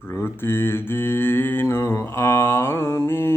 প্রতিদিন আমি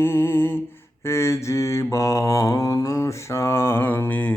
হে জীবন স্বামী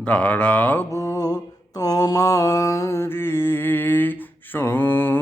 দাঁড়াবো তোমারি সম্মুখে।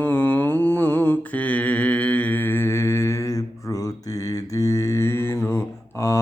প্রতিদিন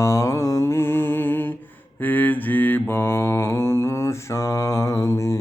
আমি হে জীবন স্বামী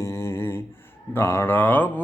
দাঁড়াবো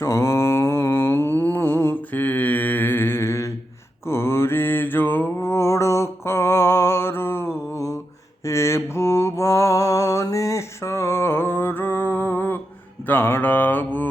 সম্মুখে করি জোড় করো হে ভুবনেশ্বর। দাঁড়াবো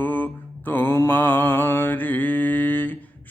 তোমারি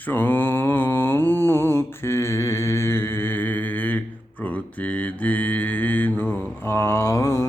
সম্মুখে প্রতিদিন আমি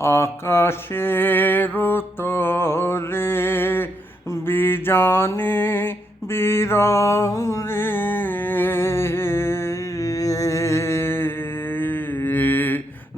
আকাশের তলে বিজানে বিরনে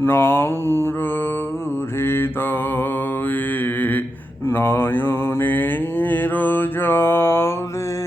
নম্র হৃদয়ে নয়নের জলে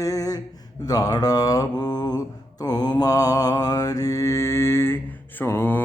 দাঁড়াবো তোমারি সম্মুখে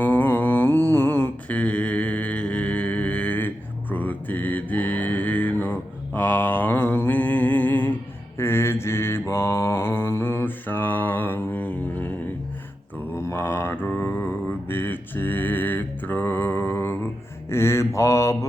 প্রতিদিন আমি হে জীবন স্বামী। তোমার বিচিত্র এ ভব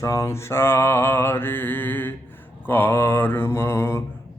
সংসারে কর্ম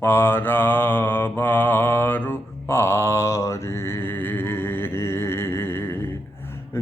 পারাবার পারে।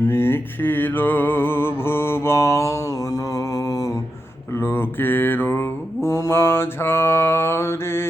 নিখিল ভুবন লোকের মাঝারে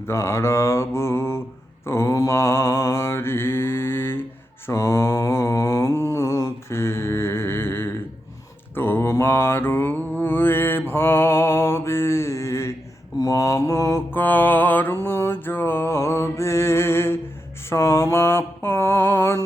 দাঁড়াবো তোমারি সম্মুখে। তোমার ভবে মম কর্ম যবে সমাপন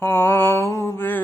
হবে।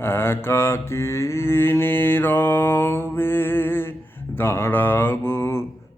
একাকী নীরবে দাঁড়াবো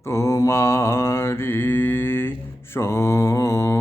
তোমারি সম্মুখে।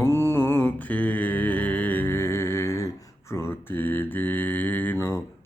প্রতিদিন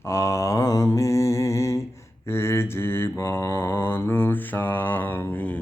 আমি এ জীবন স্বামী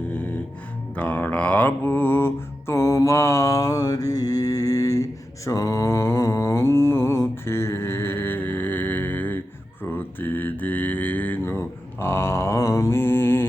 দাঁড়াবো তোমারি সম্মুখে প্রতিদিন আমি